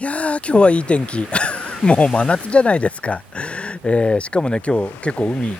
いやー今日はいい天気。もう真夏じゃないですか、えー、しかもね今日結構海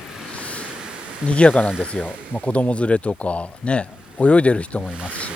賑やかなんですよ、まあ、子供連れとかね泳いでる人もいますし、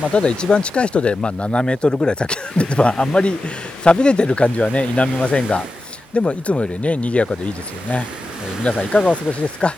まあ、ただ一番近い人で、まあ、7メートルぐらい先なんで、まあ、あんまり寂れてる感じはね否めませんが。でもいつもよりね賑やかでいいですよね、えー、皆さんいかがお過ごしですか、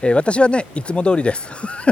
えー、私はねいつも通りです。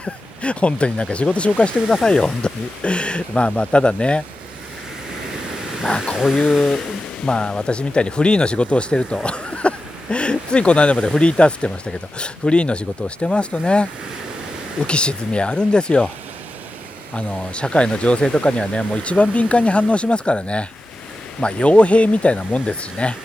本当になんか仕事紹介してくださいよ本当に。まあまあただねまあこういうまあ私みたいにフリーの仕事をしてると。ついこの間までフリーターって言ってましたけどフリーの仕事をしてますとね浮き沈みあるんですよ。あの社会の情勢とかにはねもう一番敏感に反応しますからね。まあ傭兵みたいなもんですしね。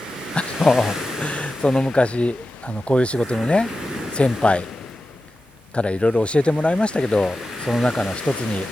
その昔あのこういう仕事のね先輩からいろいろ教えてもらいましたけどその中の一つに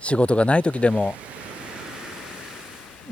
仕事がない時でも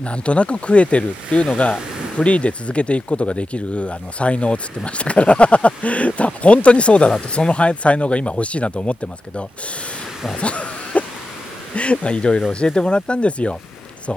なんとなく食えてるっていうのがフリーで続けていくことができるあの才能っつってましたから。本当にそうだなと。その才能が今欲しいなと思ってますけど、まあ、いろいろ教えてもらったんですよ。そう。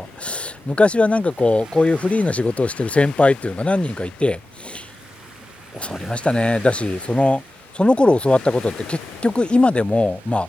昔はなんかこうこういうフリーの仕事をしてる先輩っていうのが何人かいて教わりましたね。だしそのその頃教わったことって結局今でもまあ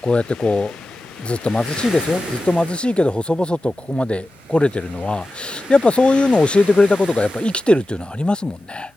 こうやってこうずっと貧しいですよ。ずっと貧しいけど細々とここまで来れてるのはやっぱそういうのを教えてくれたことがやっぱ生きてるっていうのはありますもんね。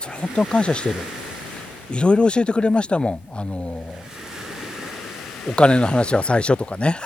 それ本当に感謝してる。いろいろ教えてくれましたもん。あのお金の話は最初とかね。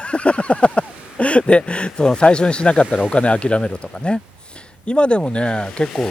でその最初にしなかったらお金諦めろとかね。今でもね結構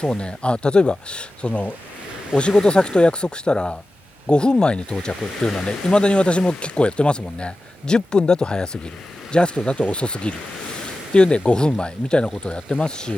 そうね。あ例えばそのお仕事先と約束したら5分前に到着っていうのはねいまだに私も結構やってますもんね。10分だと早すぎる。ジャストだと遅すぎる。っていうんで5分前みたいなことをやってますし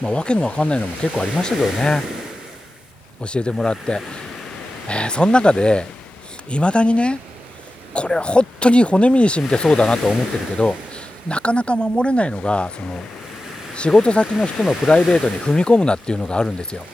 まあ訳の分かんないのも結構ありましたけどね。教えてもらって、えー、その中でいまだにねこれは本当に骨身に染みてそうだなと思ってるけどなかなか守れないのがその仕事先の人のプライベートに踏み込むなっていうのがあるんですよ。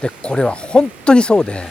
でこれは本当にそうで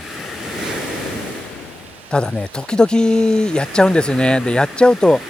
ただね時々やっちゃうんですよね。でやっちゃうと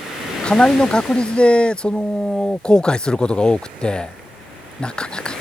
かなりの確率でその後悔することが多くてなかなかね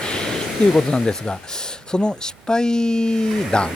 っていうことなんですがその失敗談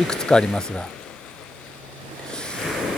いくつかありますが、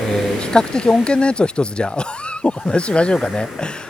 えー、比較的穏健なやつを一つじゃあお話ししましょうかね。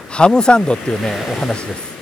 ハムサンドっていうねお話です。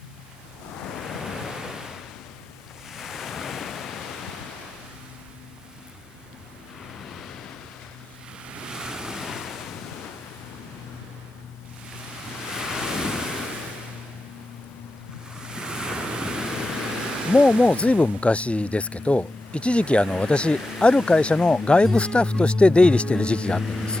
もう随分昔ですけど一時期あの私ある会社の外部スタッフとして出入りしている時期があったんです。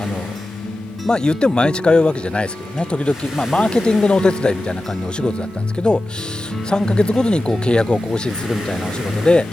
あのまあ言っても毎日通うわけじゃないですけどね。時々、まあ、マーケティングのお手伝いみたいな感じのお仕事だったんですけど3ヶ月ごとにこう契約を更新するみたいなお仕事で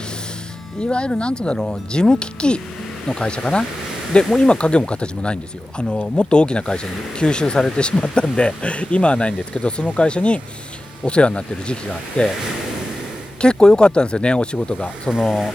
いわゆる何て言うんだろう事務機器の会社かな。でもう今影も形もないんですよ。あのもっと大きな会社に吸収されてしまったんで今はないんですけどその会社にお世話になってる時期があって結構良かったんですよねお仕事が。その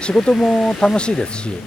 仕事も楽しいですし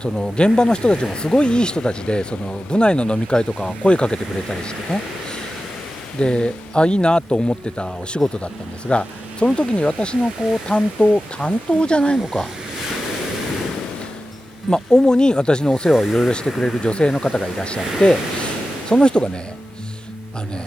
その現場の人たちもすごいいい人たちでその部内の飲み会とか声かけてくれたりしてね。であいいなと思ってたお仕事だったんですがその時に私のこう担当担当じゃないのか。まあ主に私のお世話をいろいろしてくれる女性の方がいらっしゃってその人がねあのね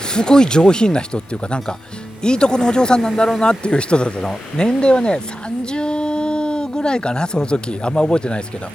すごい上品な人っていうかなんかいいとこのお嬢さんなんだろうなっていう人だったの年齢はね30ぐらいかなその時あんま覚えてないですけど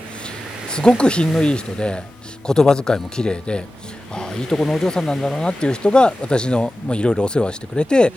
すごく品のいい人で言葉遣いも綺麗でああいいとこのお嬢さんなんだろうなっていう人が私のいろいろお世話してくれて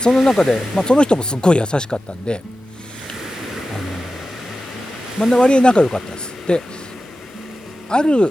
その中で、まあ、その人もすっごい優しかったんであの、まあ、割合仲良かったです。である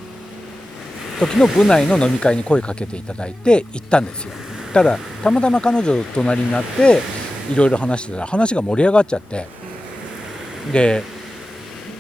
時の部内の飲み会に声かけていただいて行ったんですよ。ただたまたま彼女と隣になっていろいろ話してたら話が盛り上がっちゃってで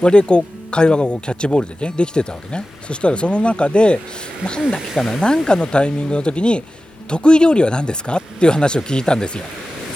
割合こう会話がこうキャッチボールでねできてたわけね。そしたらその中で何だっけかな何かのタイミングの時に「得意料理は何ですか?」っていう話を聞いたんですよ。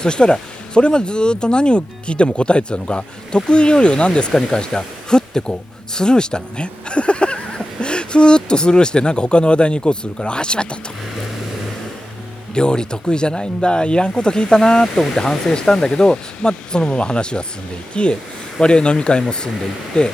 そしたらそれまでずっと何を聞いても答えてたのが得意料理は何ですか？に関してはふってこうスルーしたのね。ふーっとスルーしてなんか他の話題に行こうとするからあしまったと。料理得意じゃないんだいらんこと聞いたなと思って反省したんだけど、まあ、そのまま話は進んでいき割合飲み会も進んでいって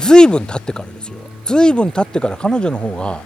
随分経ってからですよ。随分経ってから彼女の方が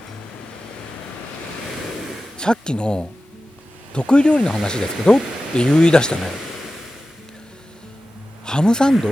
さっきの得意料理の話ですけどって言い出したのよ。ハムサンド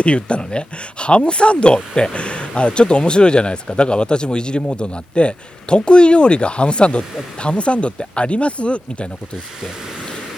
って言ったのね。ハムサンドってあちょっと面白いじゃないですか。だから私もいじりモードになって得意料理がハムサンドハムサンドってあります？みたいなこと言って。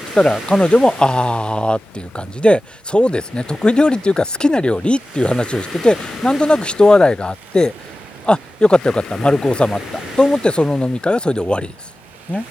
そしたら彼女も「あー」っていう感じで「そうですね。得意料理っていうか好きな料理」っていう話をしててなんとなく人笑いがあって「あよかったよかった丸く収まった」と思ってその飲み会はそれで終わりです。ね、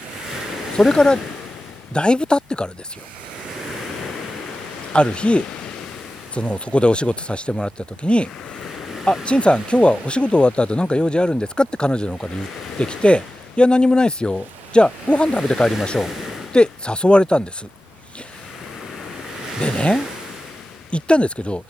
それからだいぶ経ってからですよ。ある日そのそこでお仕事させてもらった時に「あ陳さん今日はお仕事終わった後なんか用事あるんですか?」って彼女の方から言ってきて「いや何もないですよじゃあご飯食べて帰りましょう」って誘われたんです。でね行ったんですけど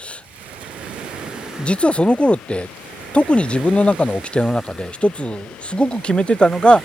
実はその頃って特に自分の中の掟の中で一つすごく決めてたのが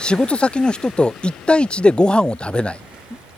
仕事先の人と1対1でご飯を食べない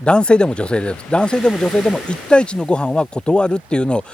男性でも女性でも男性でも女性でも1対1のご飯は断るっていうのを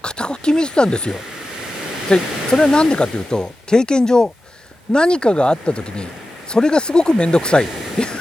固く決めてたんですよ。でそれは何でかというと経験上何かがあった時にそれがすごく面倒くさい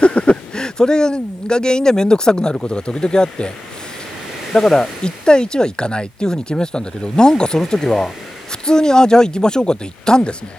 それが原因で面倒くさくなることが時々あってだから1対1は行かないっていうふうに決めてたんだけどなんかその時は普通に「あじゃあ行きましょうか」って言ったんですね。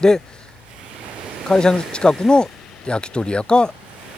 で会社の近くの焼き鳥屋か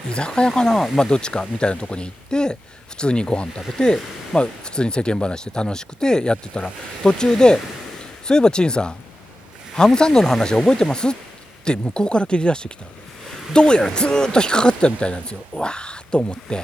居酒屋かな、まあ、どっちかみたいなとこに行って普通にご飯食べて、まあ、普通に世間話で楽しくてやってたら途中で「そういえば陳さんハムサンドの話覚えてます?」って向こうから切り出してきたどうやらずっと引っかかってたみたいなんですよ。わーと思って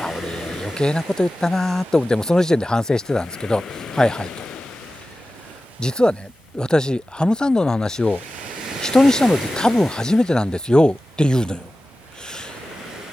あ俺余計なこと言ったなと思ってもその時点で反省してたんですけど「はいはい」と。実はね私ハムサンドの話を人にしたのって多分初めてなんですよって言うのよ。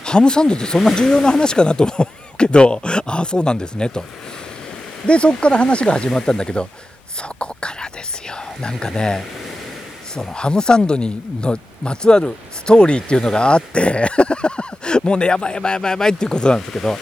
ハムサンドってそんな重要な話かなと思うけどああそうなんですねと。でそこから話が始まったんだけどそこからですよなんかねそのハムサンドにのまつわるストーリーっていうのがあって もうねやばいやばいやばいやばいっていうことなんですけど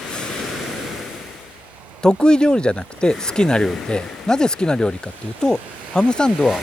得意料理じゃなくて好きな料理でなぜ好きな料理かっていうとハムサンドは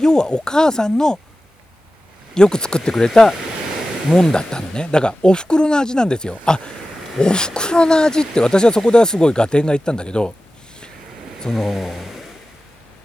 要はお母さんのよく作ってくれたもんだったのね。だからおふくろの味なんですよ。あおふくろの味って私はそこではすごい合点がいったんだけどその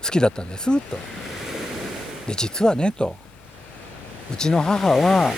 好きだったんですと。で実はねとうちの母は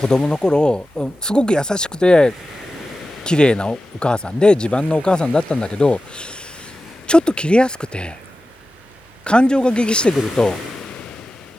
子供の頃すごく優しくて綺麗なお母さんで自慢のお母さんだったんだけどちょっと切れやすくて感情が激してくると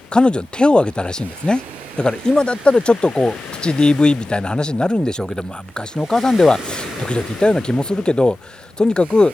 彼女に手を挙げたらしいんですね。だから今だったらちょっとこうプチ DV みたいな話になるんでしょうけど、まあ、昔のお母さんでは時々いたような気もするけどとにかく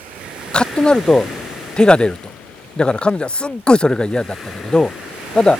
カッとなると手が出ると。だから彼女はすっごいそれが嫌だったんだけどただ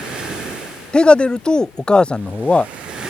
手が出るとお母さんの方は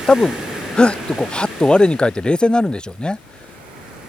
多分ふっとこうハッと我に返って冷静になるんでしょうね。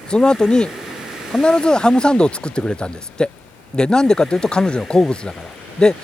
その後に必ずハムサンドを作ってくれたんですって。でなんでかというと彼女の好物だから。で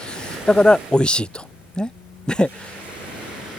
だから美味しいと。ね。で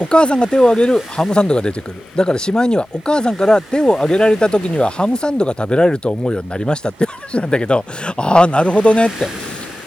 お母さんが手を挙げるハムサンドが出てくる。だからしまいにはお母さんから手を挙げられた時にはハムサンドが食べられると思うようになりましたって話なんだけどああなるほどねって。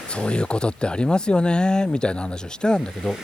そういうことってありますよねみたいな話をしてたんだけど。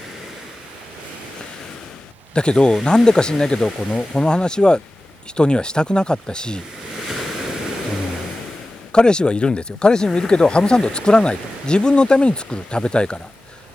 だけどなんでか知んないけどこのこの話は人にはしたくなかったし、うん、彼氏はいるんですよ。彼氏もいるけどハムサンド作らないと。自分のために作る。食べたいから。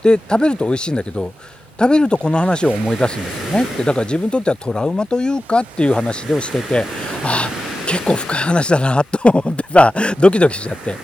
で食べると美味しいんだけど食べるとこの話を思い出すんですよね。ってだから自分にとってはトラウマというかっていう話をしててああ結構深い話だなと思ってさ ドキドキしちゃって。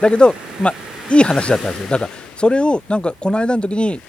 だけどまあいい話だったんですよ。だからそれをなんかこの間の時に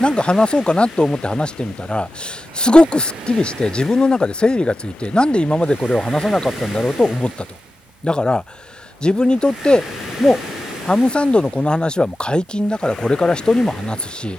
なんか話そうかなと思って話してみたらすごくすっきりして自分の中で整理がついてなんで今までこれを話さなかったんだろうと思ったと。だから自分にとってもうハムサンドのこの話はもう解禁だからこれから人にも話すし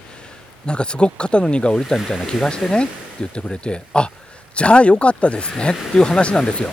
なんかすごく肩の荷が下りたみたいな気がしてねって言ってくれてあじゃあよかったですねっていう話なんですよ。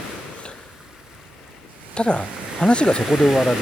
ただ話がそこで終わらず。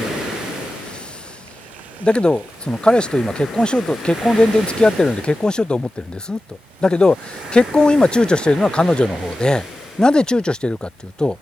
だけどその彼氏と今結婚しようと結婚前提に付き合ってるんで結婚しようと思ってるんですと。だけど結婚を今躊躇してるのは彼女の方でなぜ躊躇してるかっていうと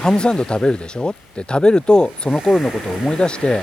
ハムサンド食べるでしょ？って食べるとその頃のことを思い出して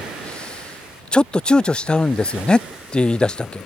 ちょっと躊躇しちゃうんですよねって言い出したわけ。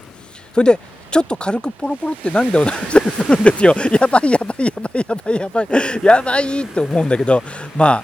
それでちょっと軽くポロポロって涙を流したりするんですよ。やばいやばいやばいやばいやばい。やばいって思うんだけどまあ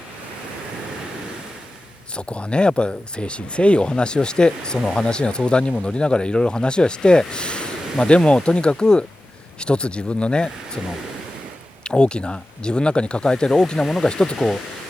そこはねやっぱ誠心誠意お話をしてそのお話の相談にも乗りながらいろいろ話はして、まあ、でもとにかく一つ自分のねその大きな自分の中に抱えてる大きなものが一つこう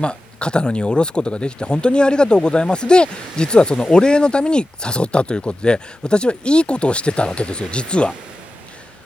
まあ肩の荷を下ろすことができて本当にありがとうございます。で実はそのお礼のために誘ったということで私はいいことをしてたわけですよ実は。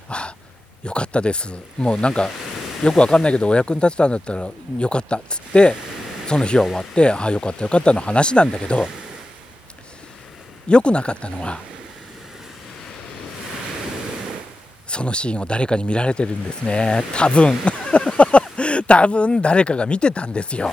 あよかったです。もうなんかよくわかんないけどお役に立てたんだったらよかったっつってその日は終わってああよかったよかったの話なんだけど良くなかったのはそのシーンを誰かに見られてるんですね。多分。多分誰かが見てたんですよ。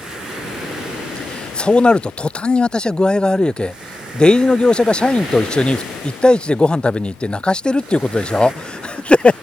そうなると途端に私は具合が悪いわけ。出入りの業者が社員と一緒に1対1でご飯食べに行って泣かしてるっていうことでしょ。で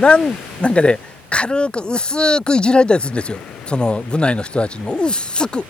なんなんかね軽く薄くいじられたりするんですよ。その部内の人たちにも。薄く。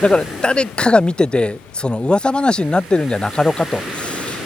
だから誰かが見ててその噂話になってるんじゃなかろうかと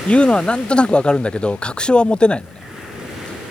いうのはなんとなくわかるんだけど確証は持てないのね。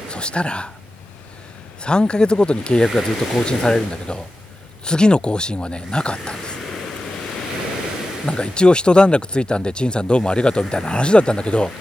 そしたら3ヶ月ごとに契約がずっと更新されるんだけど次の更新はねなかったんです。なんか一応一段落ついたんで陳さんどうもありがとうみたいな話だったんだけど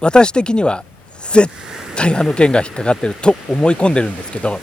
私的には絶対あの件が引っかかってると思い込んでるんですけど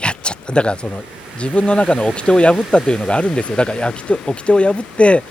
やっちゃった。だからその自分の中の掟を破ったというのがあるんですよ。だから掟を破って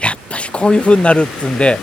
やっぱりこういう風になるっつんで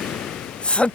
すっ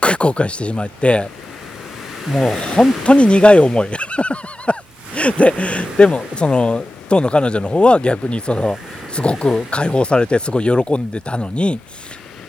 ごい後悔してしまってもう本当に苦い思い。ででもその当の彼女の方は逆にそのすごく解放されてすごい喜んでたのに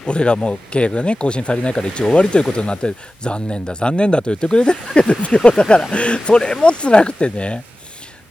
俺がもう契約がね更新されないから一応終わりということになって残念だ残念だと言ってくれてるわけですよ。だからそれも辛くてね。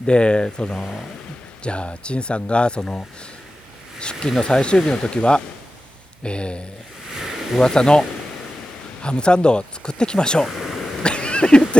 でそのじゃあ陳さんがその出勤の最終日の時は、えー、噂のハムサンドを作ってきましょう。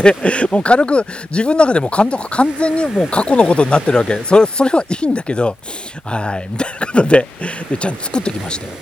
ってもう軽く自分の中でも完全にもう過去のことになってるわけ。それそれはいいんだけどはいみたいなことででちゃんと作ってきましたよ。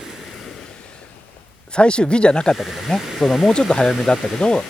最終日じゃなかったけどね。そのもうちょっと早めだったけど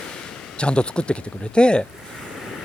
ちゃんと作ってきてくれて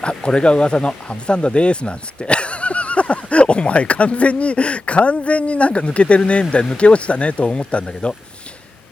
あこれが噂のハムサンドですなんつって。お前完全に完全になんか抜けてるねみたいな抜け落ちたねと思ったんだけど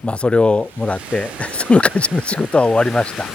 まあそれをもらってその会社の仕事は終わりました。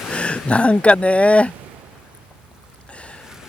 なんかね。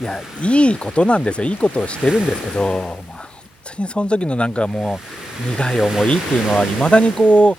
いやいいことなんですよ。いいことをしてるんですけど、まあ、本当にその時のなんかもう苦い思いっていうのはいまだにこ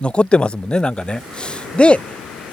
う残ってますもんねなんかね。で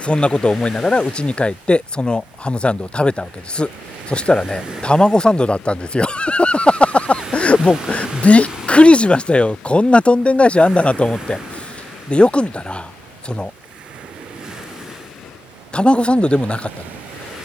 そんなことを思いながら家に帰ってそのハムサンドを食べたわけです。そしたらね卵サンドだったんですよ。もうびっくりしましたよ。こんなとんでん返しあんだなと思って。でよく見たらその卵サンドでもなかったの。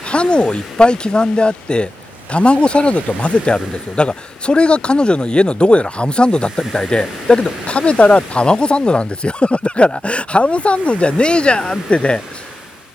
ハムをいっぱい刻んであって卵サラダと混ぜてあるんですよ。だからそれが彼女の家のどうやらハムサンドだったみたいでだけど食べたら卵サンドなんですよ。だからハムサンドじゃねえじゃんってね。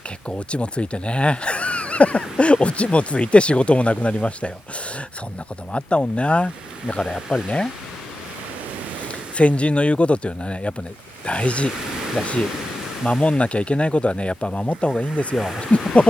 結構オチもついてね。オチもついて仕事もなくなりましたよ。そんなこともあったもんな。だからやっぱりね先人の言うことっていうのはねやっぱね大事だし守んなきゃいけないことはねやっぱ守った方がいいんですよ。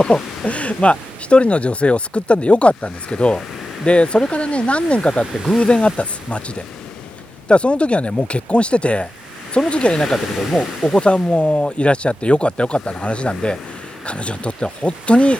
まあ一人の女性を救ったんでよかったんですけどでそれからね何年か経って偶然会ったんです街で。だからその時はねもう結婚しててその時はいなかったけどもうお子さんもいらっしゃってよかったよかったの話なんで彼女にとっては本当に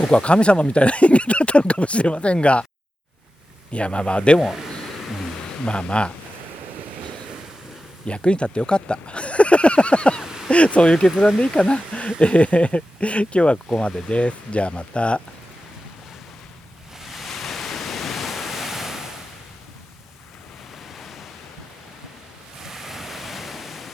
僕は神様みたいな人間だったのかもしれませんが。いやまあまあでも、うん、まあまあ役に立ってよかった。そういう決断でいいかな、えー、今日はここまでです。じゃあまた。